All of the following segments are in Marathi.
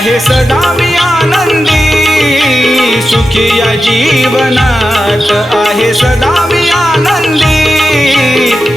सदा मी आनंदी सुखी या जीवनात आहे सदा मी आनंदी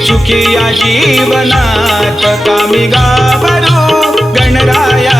सुखी या जीवनात कामी गाभरू गणराया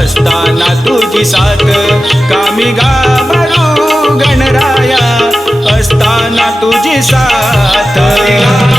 असताना तुझी साथ कामी गाभरू गणराया असताना तुझी साथ.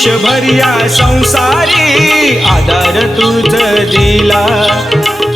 आयुष्यभर या संसारी आधार तुझ दिला.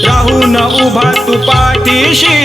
राहून उभा तू पाठीशी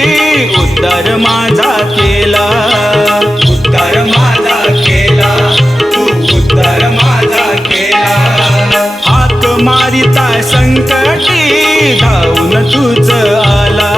उद्धार माझा केला. उद्धार माझा केला तू उद्धार माझा केला. हाक मारिता संकटी धावून तुझ आला.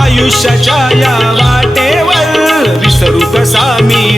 आयुष्याच्या या वाटेवर विसरू कसा मी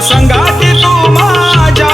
संगाती तू माझ्या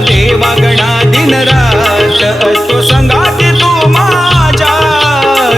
देवागणा दिन रात. असतो संगाती तू माझ्या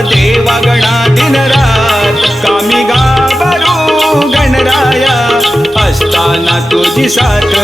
देवागणा दिन रात. कामी गाभरू गणराया असताना तुझी साथ.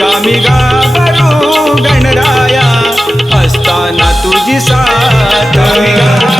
कामी गाभरू गणराया असताना तुझी साथ.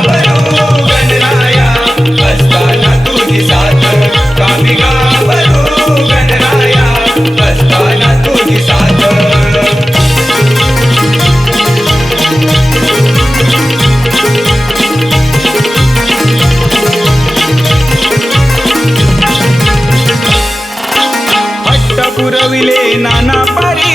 पुरविले नाना परी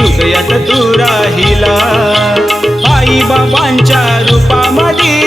हृदयात तू राहिला आई बाबांच्या रूपामध्ये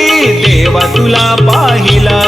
देवा तुला पाहिला.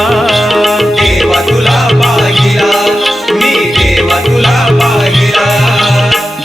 देवा तुला पाहिला मी देवा तुला पाहिला.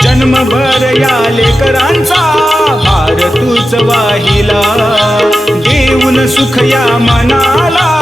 जन्मभर या लेकरांचा भार तूच वाहिला. देऊन सुख या मनाला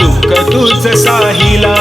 दुःख तूच साहिला.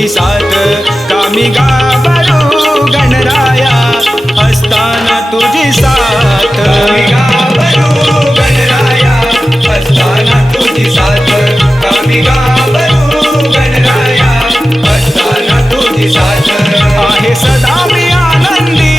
असताना साथ कामी गाभरू गणराया असताना तुझी साथ. कामी गणराया असताना तुझी साथ. कामी गणराया असताना तुझी साथ. आहे सदा मी आनंदी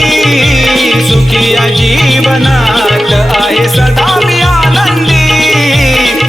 सुखी या जीवनात. आहे सदा मी आनंदी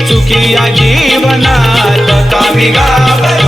सुखी या जीवनात. कामी गाभरू